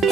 Shall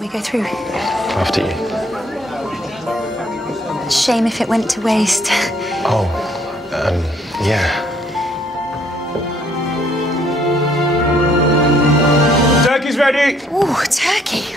we go through? After you. Shame if it went to waste. Oh, um, yeah. Turkey's ready. Ooh, turkey.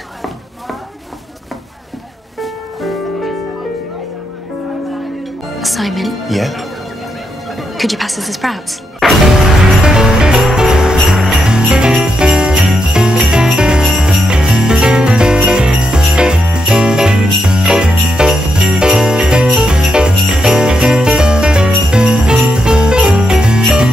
Yeah? could you pass us the sprouts?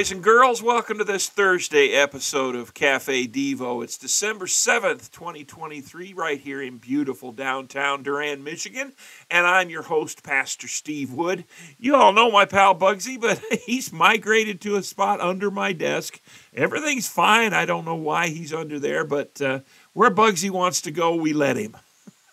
Boys and girls. Welcome to this Thursday episode of Cafe Devo. It's December 7th, 2023, right here in beautiful downtown Durand, Michigan. And I'm your host, Pastor Steve Wood. You all know my pal Bugsy, but he's migrated to a spot under my desk. Everything's fine. I don't know why he's under there, but uh, where Bugsy wants to go, we let him.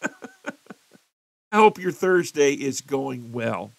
I hope your Thursday is going well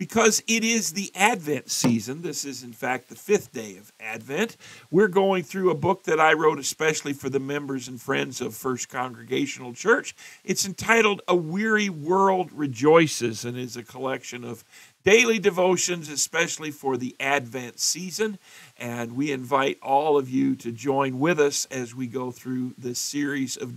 because it is the Advent season. This is, in fact, the fifth day of Advent. We're going through a book that I wrote especially for the members and friends of First Congregational Church. It's entitled A Weary World Rejoices and is a collection of daily devotions, especially for the Advent season. And we invite all of you to join with us as we go through this series of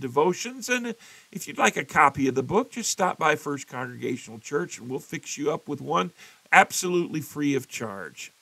devotions. And if you'd like a copy of the book, just stop by First Congregational Church and we'll fix you up with one absolutely free of charge.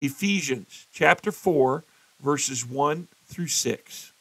Ephesians chapter 4, verses 1 through 6.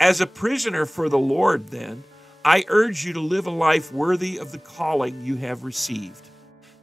As a prisoner for the Lord, then, I urge you to live a life worthy of the calling you have received.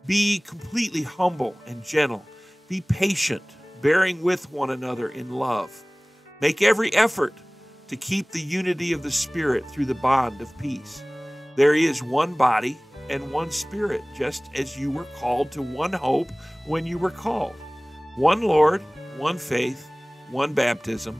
Be completely humble and gentle. Be patient, bearing with one another in love. Make every effort to keep the unity of the Spirit through the bond of peace. There is one body and one Spirit, just as you were called to one hope when you were called. One Lord, one faith, one baptism,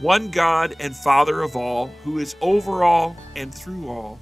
one God and Father of all, who is over all and through all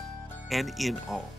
and in all.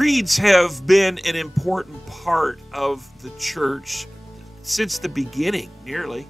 Creeds have been an important part of the church since the beginning, nearly.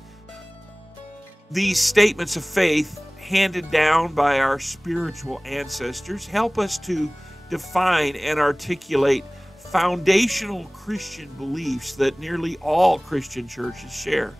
These statements of faith, handed down by our spiritual ancestors, help us to define and articulate foundational Christian beliefs that nearly all Christian churches share.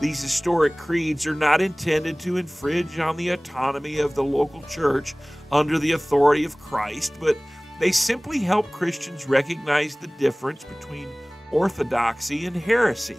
These historic creeds are not intended to infringe on the autonomy of the local church under the authority of Christ, but they simply help Christians recognize the difference between orthodoxy and heresy.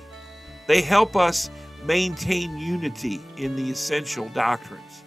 They help us maintain unity in the essential doctrines.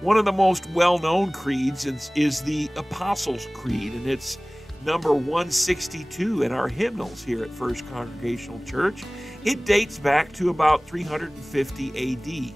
One of the most well known creeds is, is the Apostles' Creed, and it's number 162 in our hymnals here at First Congregational Church. It dates back to about 350 AD.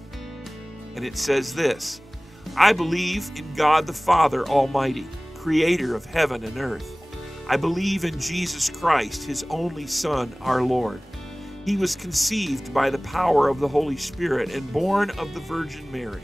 And it says this I believe in God the Father Almighty, creator of heaven and earth. I believe in Jesus Christ, his only Son, our Lord. He was conceived by the power of the Holy Spirit and born of the Virgin Mary,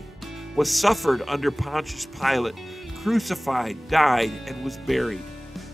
was suffered under Pontius Pilate, crucified, died, and was buried.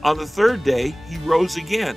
On the third day, he rose again.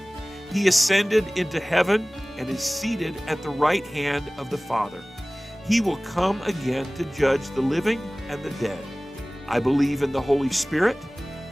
He ascended into heaven and is seated at the right hand of the Father. He will come again to judge the living and the dead. I believe in the Holy Spirit,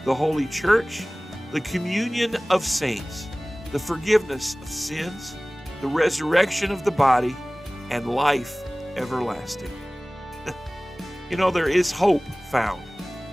the Holy Church, the communion of saints, the forgiveness of sins, the resurrection of the body, and life everlasting. you know, there is hope found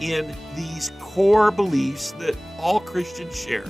in these core beliefs that all Christians share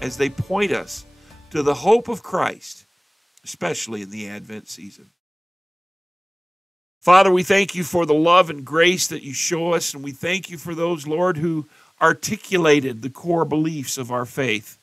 as they point us to the hope of Christ, especially in the Advent season. Father, we thank you for the love and grace that you show us, and we thank you for those, Lord, who articulated the core beliefs of our faith.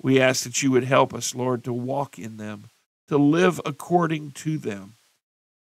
We ask that you would help us, Lord, to walk in them, to live according to them,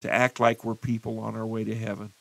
to act like we're people on our way to heaven.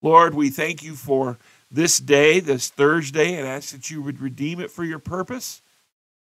Lord, we thank you for this day, this Thursday, and ask that you would redeem it for your purpose.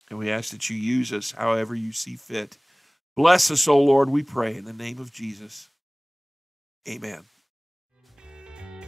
And we ask that you use us however you see fit. Bless us, O Lord, we pray, in the name of Jesus. Amen.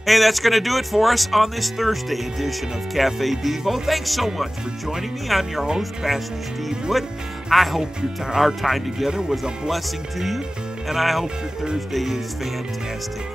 Hey, that's going to do it for us on this Thursday edition of Cafe Devo. Thanks so much for joining me. I'm your host, Pastor Steve Wood. I hope t- our time together was a blessing to you, and I hope your Thursday is fantastic.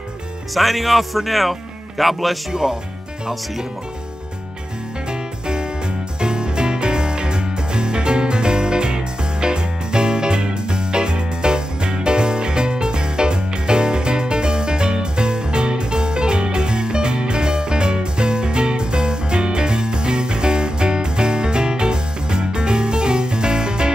Signing off for now. God bless you all. I'll see you tomorrow.